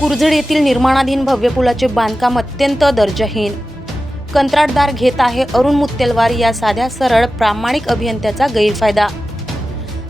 कुरझड येथील निर्माणाधीन भव्य पुलाचे बांधकाम अत्यंत दर्जाहीन. कंत्राटदार घेत आहे अरुण मुत्तेलवार या साध्या सरळ प्रामाणिक अभियंत्याचा गैरफायदा.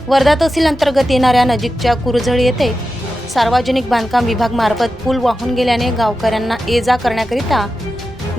वर्धा तहसील अंतर्गत येणाऱ्या नजीकच्या कुरझड येथे सार्वजनिक बांधकाम विभाग मार्फत पूल वाहून गेल्याने गावकऱ्यांना ये जा करण्याकरिता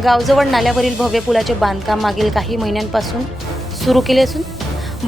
गावजवळ नाल्यावरील भव्य पुलाचे बांधकाम मागील काही महिन्यांपासून सुरू केले असून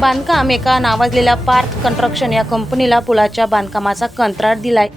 बांधकाम एका नावाजलेल्या पार्थ कन्स्ट्रक्शन या कंपनीला पुलाच्या बांधकामाचा कंत्राट दिलाय.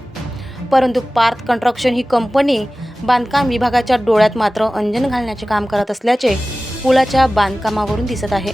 परंतु पार्थ कन्स्ट्रक्शन ही कंपनी बांधकाम विभागाच्या डोळ्यात मात्र अंजन घालण्याचे काम करत असल्याचे पुलाच्या बांधकामावरून दिसत आहे.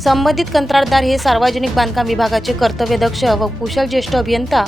संबंधित कंत्राटदार हे सार्वजनिक बांधकाम विभागाचे कर्तव्यदक्ष व कुशल ज्येष्ठ अभियंता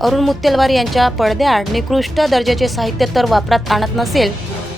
अरुण मुत्तेलवार यांच्या पडद्याआड निकृष्ट दर्जाचे साहित्य तर वापरात आणत नसेल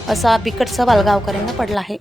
असा बिकट सवाल गावकऱ्यांना पडला आहे.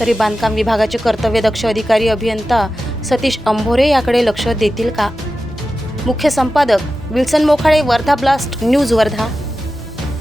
तरी बांधकाम विभागाचे कर्तव्यदक्ष अधिकारी अभियंता सतीश अंभोरे याकडे लक्ष देतील का? मुख्य संपादक Wilson Mokhade Wardha blast news Wardha